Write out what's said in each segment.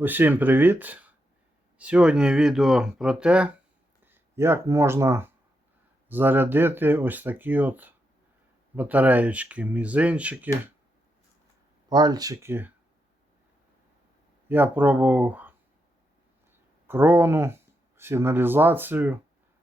Усім привіт! Сьогодні відео про те, як можна зарядити ось такі от батареєчки, мізинчики, пальчики. Я пробував крону, сигналізацію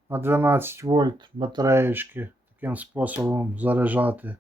на 12 вольт батареєчки таким способом заряджати.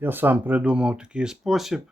Я сам придумав такий спосіб.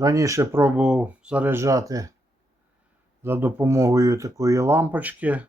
Раніше пробував заряджати за допомогою такої лампочки,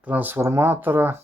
трансформатора,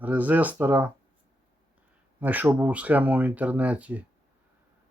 резистора. Знайшов був схему в інтернеті,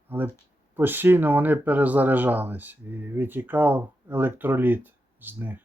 але постійно вони перезаряджались і витікав електроліт з них.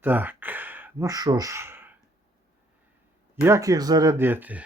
Так, ну що ж, як їх зарядити?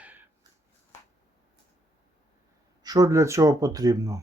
Що для цього потрібно?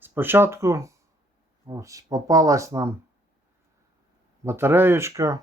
Спочатку ось попалась нам батареєчка.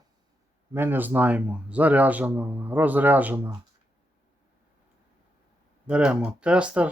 Ми не знаємо, заряджена, розряджена. Беремо тестер.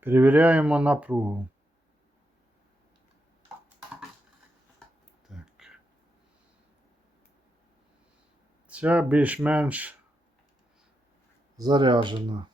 Перевіряємо напругу. Так. Ця більш-менш заряджена.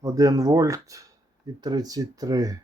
1 вольт і 33.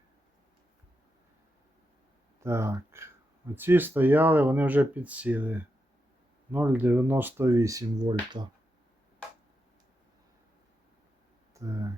Так. Оці стояли, вони вже підсіли. 0,98 вольта. Так.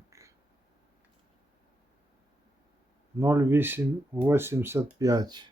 0,85.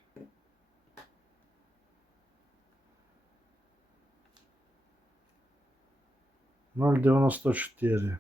Ноль дев'яносто чотири.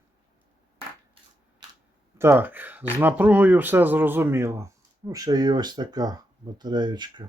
Так, з напругою все зрозуміло. Ну, ще є ось така батареєчка.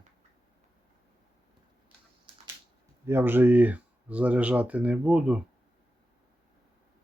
Я вже її заряджати не буду.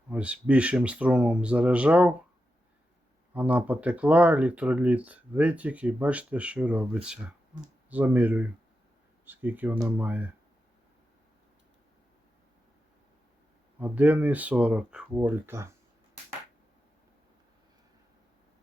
Ось більшим струмом заряджав. Вона потекла, електроліт витік і бачите, що робиться. Замірюю, скільки вона має. 1,40 вольта.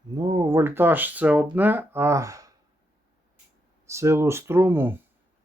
Ну, вольтаж це одне, а силу струму,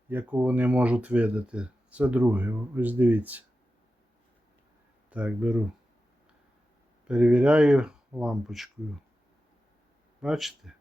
яку вони можуть видати, це друге. Ось дивіться. Так, беру. Перевіряю лампочкою. Бачите?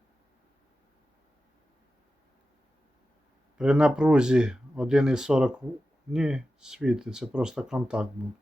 При напрузі 1,40 ні, світи, це просто контакт був.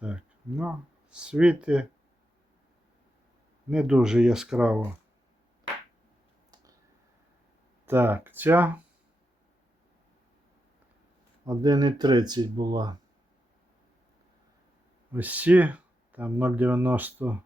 Так, ну, світи не дуже яскраво. Так, ця 1,30 була. Ось ці, там 0,90,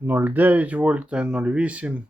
0,9 вольта, 0,8.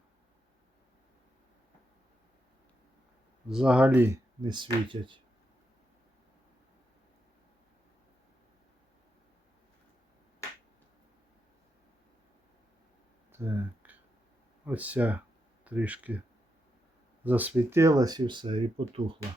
Взагалі не світять. Так. Ось ця трішки засвітилась і все, і потухла.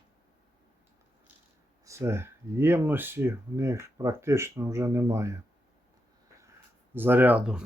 Все, ємності в них практично вже немає заряду.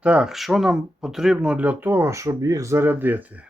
Так, що нам потрібно для того, щоб їх зарядити?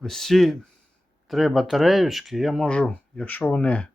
Ось ці три батареючки я можу, якщо вони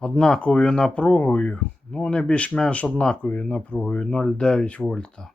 однаковою напругою, ну вони більш-менш однаковою напругою 0,9 вольта.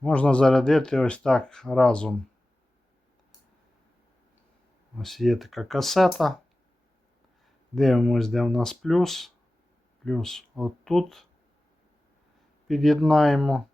Можна зарядити ось так разом. Ось є така касета. Дивимось, де у нас плюс. Плюс отут. Під'єднаємо.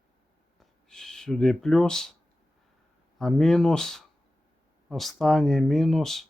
Сюди плюс. А мінус. Останній мінус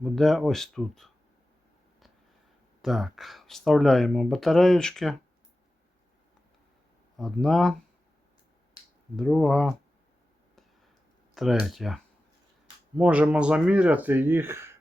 буде ось тут. Так, вставляємо батареючки. Одна, друга, третя. Можемо заміряти їх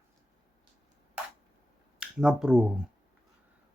напругу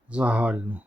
загальну.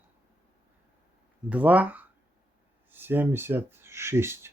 2,76.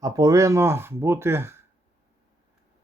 А повинно бути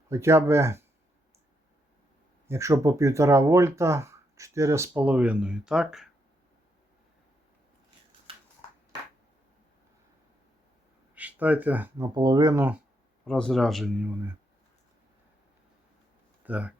хоча б Якщо по 1,5 вольта 4,5, так? Считайте, наполовину розряджені вони. Так.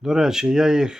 До речі, я їх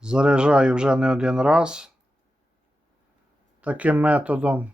заряджаю вже не один раз таким методом.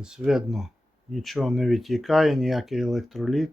Ось видно, нічого не відтікає, ніякий електроліт.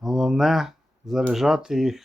Головне заряджати їх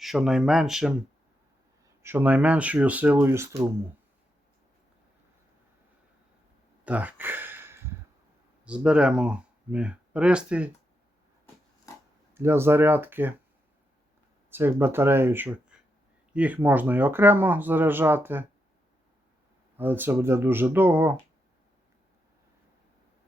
щонайменшим, щонайменшою силою струму. Так. Зберемо ми пристрій для зарядки цих батареючок. Їх можна і окремо заряджати, але це буде дуже довго.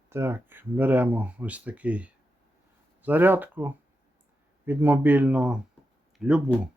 Так, беремо ось такий зарядку від мобільного, любу.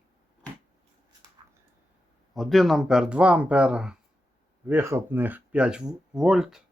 1 ампер, 2 ампера, вихопних 5 вольт.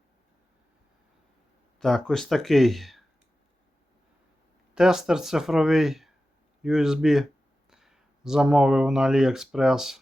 Так, ось такий тестер цифровий USB. Замовив на AliExpress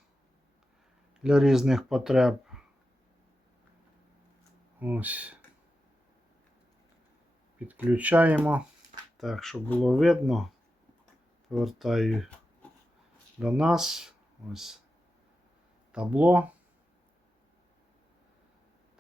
для різних потреб. Ось. Підключаємо. Так, щоб було видно. Повертаю до нас. Ось табло.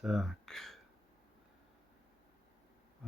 Так.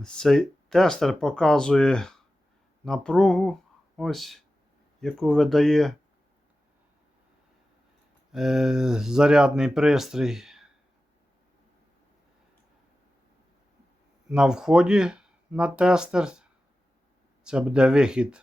Цей тестер показує напругу, ось, яку видає е, зарядний пристрій. На вході на тестер. Це буде вихід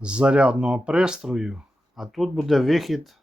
зарядного пристрою, а тут буде вихід,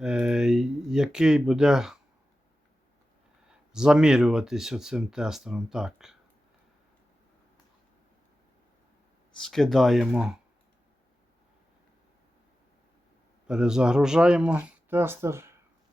е, який буде замірюватись оцим тестером. Так. Скидаємо, перезагружаємо тестер.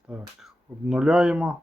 Так, обнуляємо.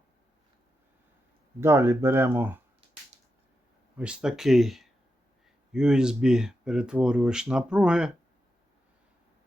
Далі беремо ось такий USB перетворювач напруги.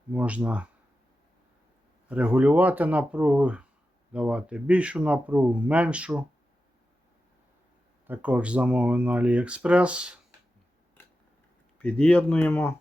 Можна регулювати напругу, давати більшу напругу, меншу. Також замовив на AliExpress. Під'єднуємо.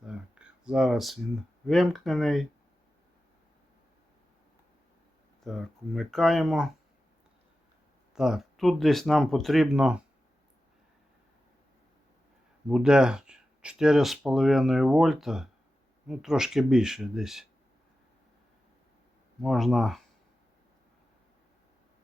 Так, зараз він вимкнений. Так, вмикаємо. Так, тут десь нам потрібно буде 4,5 вольта, ну трошки більше десь. Можна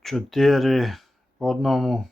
4 по одному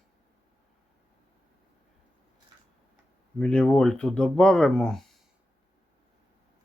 мілівольту додамо,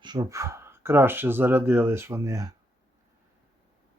щоб краще зарядились вони.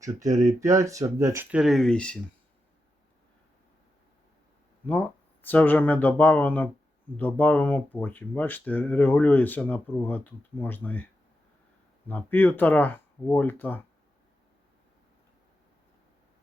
4,5, це буде 4,8. Ну, це вже ми додамо, додамо потім. Бачите, регулюється напруга тут можна і на 1,5 вольта.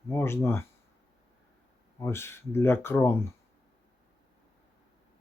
Можна ось для крон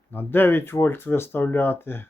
на 9 вольт виставляти.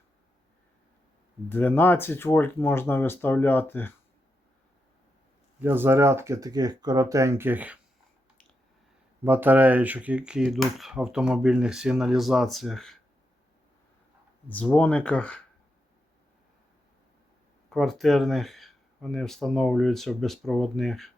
12 вольт можна виставляти для зарядки таких коротеньких батареєчок, які йдуть в автомобільних сигналізаціях, дзвониках квартирних, вони встановлюються в безпроводних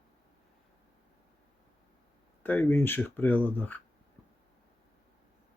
та й в інших приладах.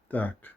Так.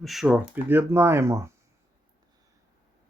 Ну що, під'єднаємо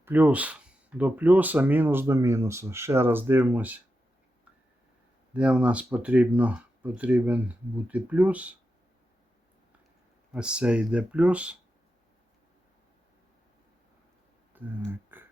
плюс до плюса, мінус до мінуса. Ще раз дивимось, де в нас потрібно, потрібен бути плюс. Ось це йде плюс. Так.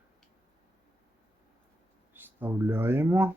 Вставляємо.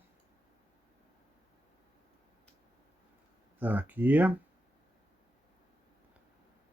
Так, є.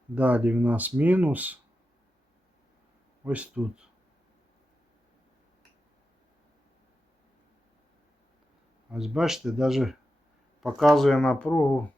Далі в нас мінус. Ось тут. Ось бачите, навіть показує напругу,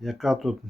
яка тут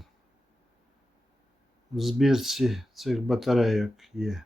в збірці цих батарейок є.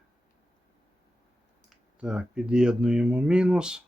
Так, під'єднуємо мінус.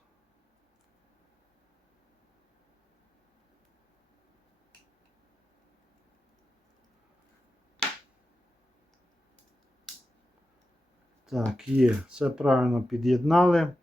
Так, є. Все правильно під'єднали.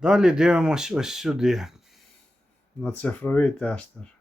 Далі дивимось ось сюди. На цифровий тестер.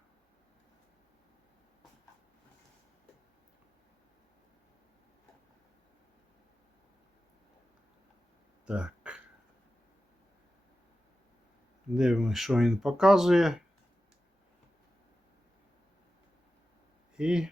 Так. Дивимось, що він показує. І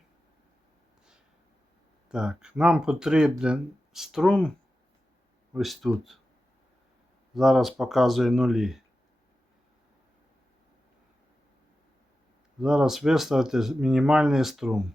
так, нам потрібен струм ось тут. Зараз показує нулі. Зараз виставити мінімальний струм.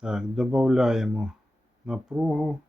Так, додаємо напругу.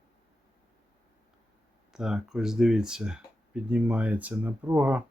Так, ось дивіться, піднімається напруга.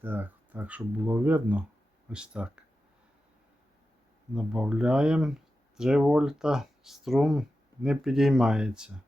Так, так, щоб було видно. Ось так. Добавляємо 3 вольта. Струм не підіймається.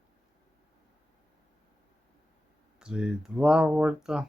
3,2 вольта.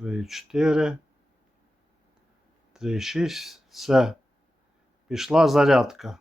3,4. 3,6. Все. Пішла зарядка.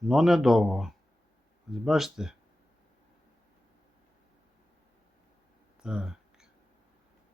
Но недовго. Ось бачите? Так.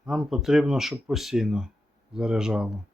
Нам потрібно, щоб постійно заряджало.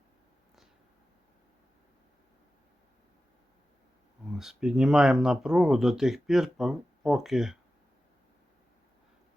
Ось, піднімаємо напругу до тих пір, поки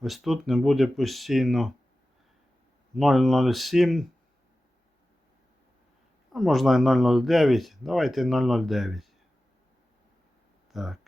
ось тут не буде постійно 0,07. А можна і 0,09. Давайте 0,09. Так.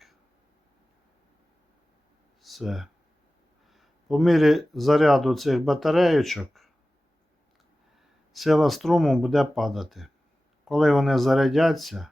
Все. По мірі заряду цих батарейочок сила струму буде падати. Коли вони зарядяться,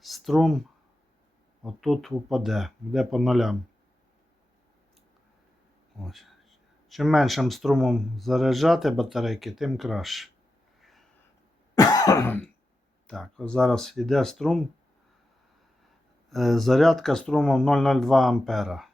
струм отут упаде, буде по нулям. Ось. Чим меншим струмом заряджати батарейки, тим краще. так, ось зараз йде струм. Е, Зарядка струмом 0,02 ампера.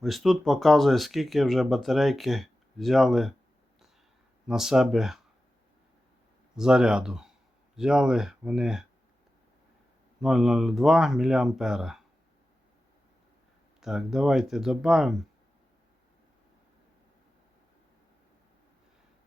Ось тут показує, скільки вже батарейки взяли на себе заряду. Взяли вони 0,02 мА. Так, давайте додамо.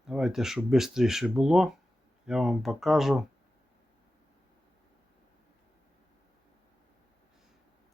Давайте, щоб швидше було, я вам покажу.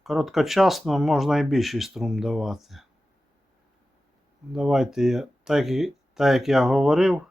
Короткочасно можна і більший струм давати. Давайте я, так, так як я говорив,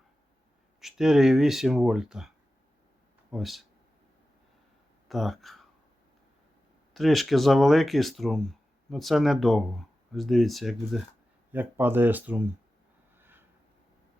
4,8 вольта. Ось. Так. Трішки завеликий струм. Ну це недовго. Ось дивіться, як буде, як падає струм.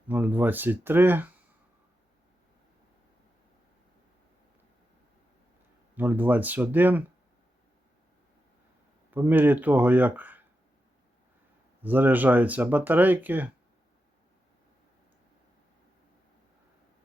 0,23. 0,21. По мірі того, як заряджаються батарейки,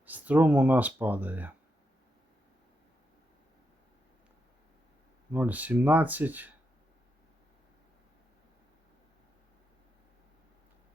струм у нас падає. 0,17.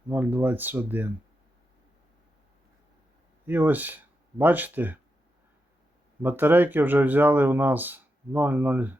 0,21. І ось, бачите, батарейки вже взяли у нас 0,0.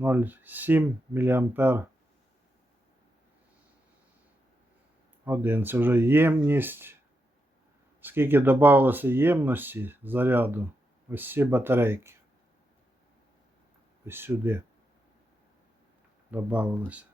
0,7 мА. Один. Це вже ємність. Скільки додавалося ємності заряду, ось ці батарейки. Ось сюди додавалося.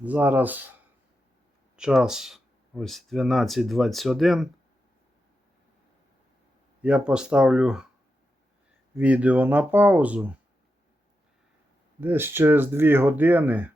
Зараз час ось 12.21. Я поставлю відео на паузу. Десь через 2 години.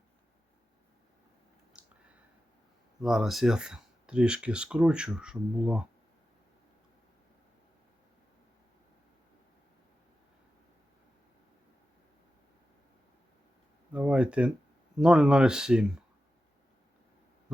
Зараз я трішки скручу, щоб було. Давайте 007.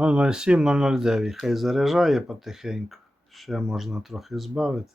007, 009. Хай заряджає потихеньку. Ще можна трохи збавити.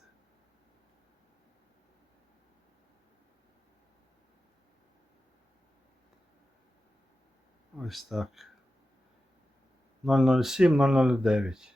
Ось так. 007, 009.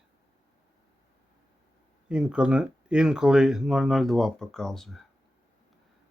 Інколи, інколи 002 показує.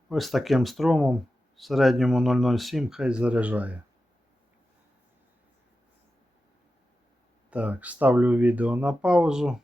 Ось таким струмом в середньому 007 хай заряджає. Так, ставлю відео на паузу.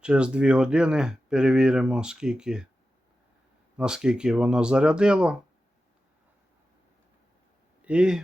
Через 2 години перевіримо, скільки, наскільки воно зарядило. І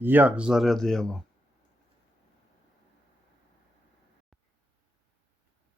як зарядило.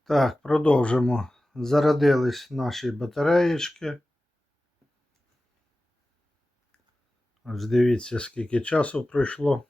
Так, продовжимо. Зарядились наші батареєчки. Ось дивіться, скільки часу пройшло.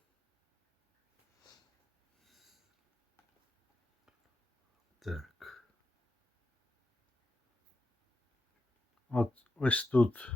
От ось тут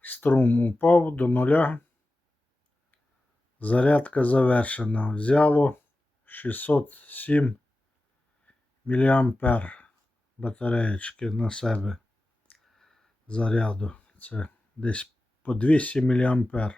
струм упав до нуля. Зарядка завершена. Взяло 607 мА батареєчки на себе заряду. Це десь по 200 мА.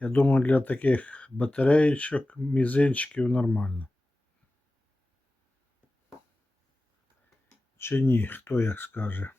Я думаю, для таких батареєчок мізинчиків нормально. Чи ні, хто як скаже.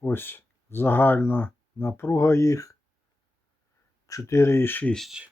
Ось загальна напруга їх 4,6.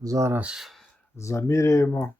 Зараз заміряємо.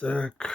Так.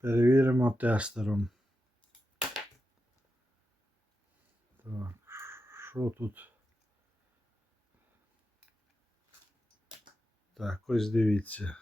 Перевіримо тестером. Так, що тут? Так, ось дивіться.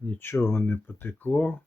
Нічого не потекло.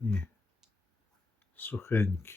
Ні. Сухенькі.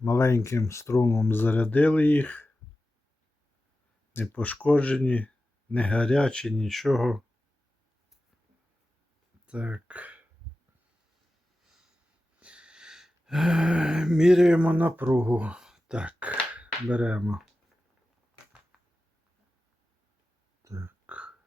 Маленьким струмом зарядили їх. Не пошкоджені, не гарячі, нічого. Так. Е, міряємо напругу. Так, беремо. Так.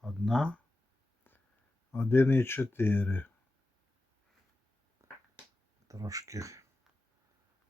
Одна. 1,4. Трошки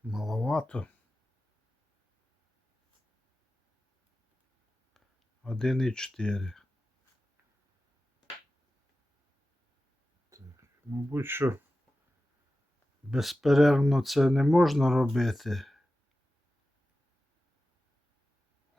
маловато. 1,4. Мабуть, що безперервно це не можна робити.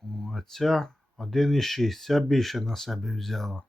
О, а ця 1,6. Ця більше на себе взяла.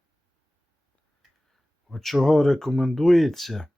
От чого рекомендується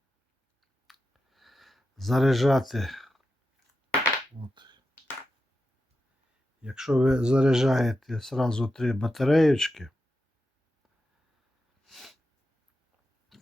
заряджати. От. Якщо ви заряджаєте зразу три батареєчки,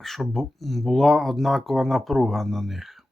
щоб була однакова напруга на них.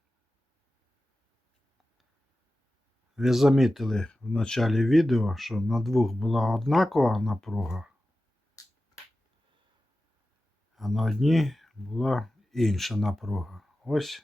Ви замітили в началі відео, що на двох була однакова напруга, а на одній була інша напруга. Ось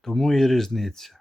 тому і різниця.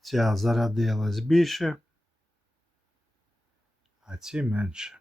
Ця зарядилась більше, а ці менше.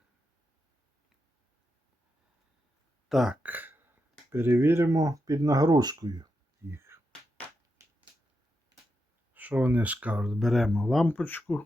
Так, перевіримо під нагрузкою їх. Що вони скажуть? Беремо лампочку.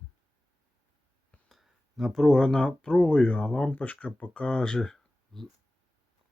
Напруга напругою, а лампочка покаже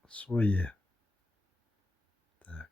своє. Так.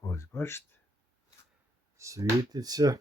Ось, бачите? Світиться.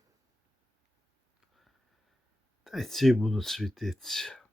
Та й ці будуть світитися.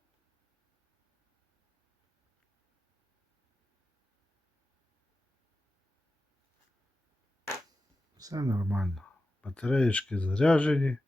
Все нормально. Батареєчки заряджені.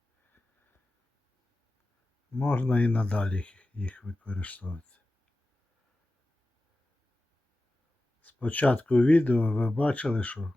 Можна і надалі їх- їх використовувати. Спочатку відео ви бачили, що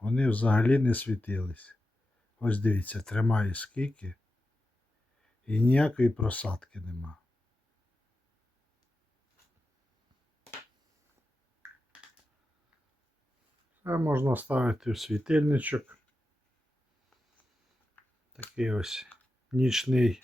вони взагалі не світились. Ось дивіться, тримаю скільки. І ніякої просадки нема. Це можна ставити в світильничок. Такий ось нічний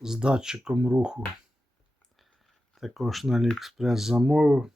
з датчиком руху. Також на AliExpress замовив.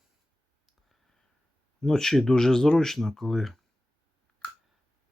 Вночі дуже зручно, коли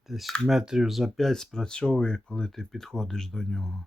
десь метрів за 5 спрацьовує, коли ти підходиш до нього.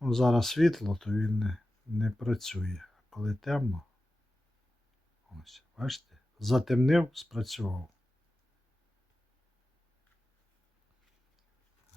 Ну, зараз світло, то він не, не працює. А коли темно, ось, бачите, затемнив, спрацював.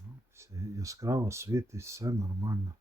Ну, Яскраво світить, все нормально.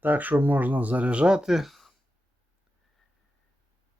Так що можна заряджати.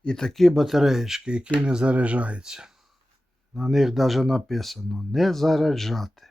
І такі батареєчки, які не заряджаються. На них навіть написано не заряджати.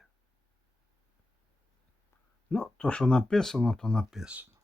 Ну, то, що написано, то написано.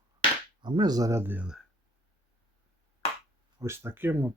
А ми зарядили. Ось таким от.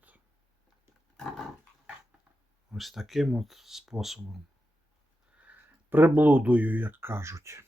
Ось таким от способом. Приблудою, як кажуть.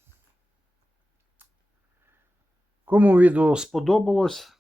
Кому відео сподобалось,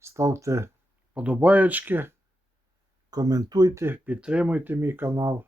ставте подобаєчки, коментуйте, підтримуйте мій канал.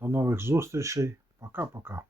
До нових зустрічей. Пока-пока.